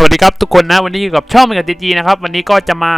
สวัสดีครับทุกคนนะวันนี้อยู่กับช่องเมกาจีจีนะครับวันนี้ก็จะมา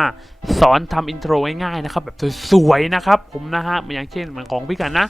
สอนทำอินโทรง่ายๆนะครับแบบสวยๆนะครับผมนะฮะอย่างเช่นเหมือนของพี่กันนะ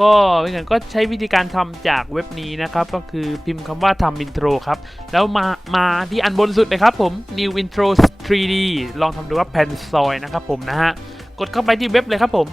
ก็พี่กันก็ใช้วิธีการทำจากเว็บนี้นะครับก็คือพิมพ์คำว่าทำอินโทรครับแล้วมามาที่อันบนสุดเลยครับผม new intro 3d ลองทำดูว่าแผ่นซอยนะครับผมนะฮะกดเข้าไปที่เว็บเลยครับผม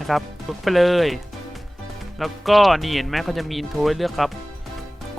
นะครับกดไปเลย แล้วก็นี่เห็นไหมเขาจะมีอินโทรให้เลือกครับ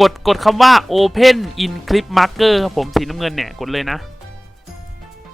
กดกดคำว่า Open in Clip Marker ครับผมสีน้ำเงินเนี่ย กดเลยนะ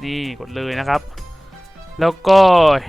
นี่กดเลยนะครับ แล้วก็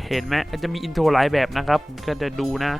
เห็นไหมจะมีอินโทรหลายแบบนะครับ ผมก็จะดูนะ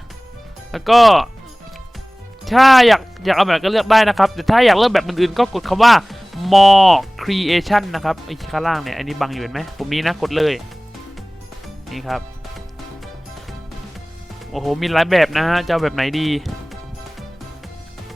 แล้วก็ถ้าอยากอยากเอาแบบก็เลือกได้นะครับ แต่ถ้าอยากเลือกแบบอื่นๆ ก็กดคำว่า more creation นะครับไอ้ข้างล่างเนี่ย อันนี้บังอยู่เห็นไหมผมนี้นะ กดเลย นี่ครับ โอ้โห มีหลายแบบนะฮะจะเอาแบบไหนดี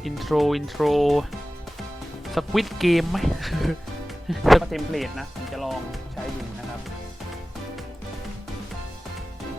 อินโทรอินโทรสควิตเกมไหมก็เทมเพลตนะผมจะลองใช้ดูนะครับ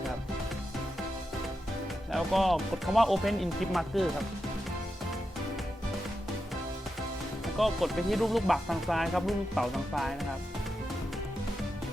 ครับ แล้วก็กดคำว่า Open in Clip Marker ครับ แล้วก็กดไปที่รูปลูกบักทางซ้ายครับ รูปลูกเต่าทางซ้ายนะครับ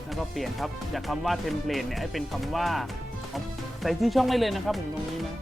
แล้วก็เปลี่ยนครับ จากคำว่าเทมเพลตเนี่ยให้เป็นคำว่าใส่ที่ช่องได้เลยนะครับผมตรงนี้นะ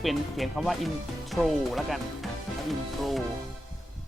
เปลี่ยนเขียนคำว่า intro แล้วกันอะ intro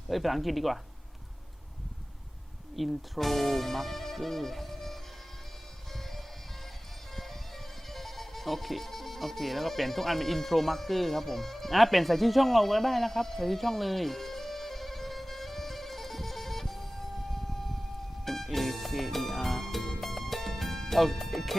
เอ้ยภาษาอังกฤษดีกว่า intro marker โอเคโอเค แล้วก็เปลี่ยนทุกอันเป็น intro marker ครับผมอะเปลี่ยนใส่ชื่อช่องเราก็ได้นะครับ ใส่ชื่อช่องเลย M A K E R โอเค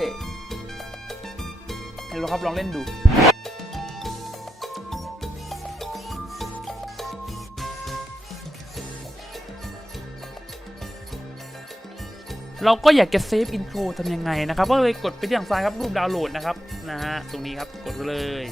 ให้เราครับลองเล่นดู เราก็อยากจะเซฟอินโทรทำยังไงนะครับ ก็เลยกดไปที่ทางซ้ายครับรูปดาวน์โหลดนะครับนะฮะตรงนี้ครับกดไปเลย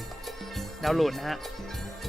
ดาวน์โหลดนะฮะ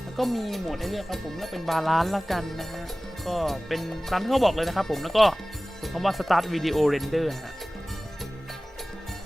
แล้วก็มีโหมดให้เลือกครับผมแล้วเป็นบาลานซ์ละกันนะฮะก็เป็นตามที่เขาบอกเลยนะครับผมแล้วก็คำว่า start video render ฮะ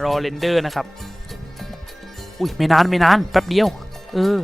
รอ render นะครับ อุ้ยไม่นานไม่นานแป๊บเดียว เออ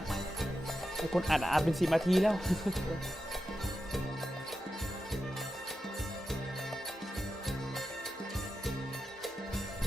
ไอคนอัดอะอัดเป็นสิบนาทีแล้ว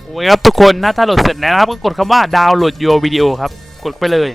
โอ้ยครับทุกคนนะถ้าโหลดเสร็จแล้วนะครับก็กดคำว่าดาวน์โหลด your video ครับ กดไปเลย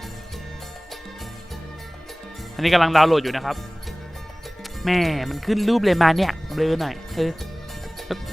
อันนี้กำลังดาวน์โหลดอยู่นะครับ แม่มันขึ้นรูปเลยมาเนี่ยเบลอหน่อยเออ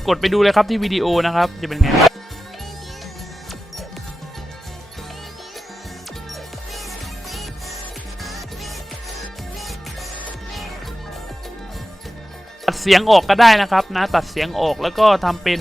กดไปดูเลยครับที่วิดีโอนะครับ จะเป็นไงตัดเสียงออกก็ได้นะครับนะตัดเสียงออกแล้วก็ทำเป็น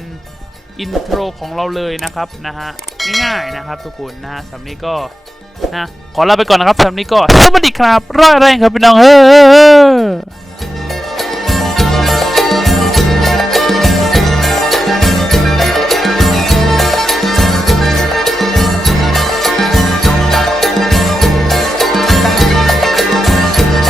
อินโทรของเราเลยนะครับนะฮะง่ายๆนะครับทุกคนนะฮะสำหรับนี้ก็นะขอลาไปก่อนนะครับสำหรับนี้ก็สวัสดีครับร้อยแรงครับพี่น้องเฮ้อ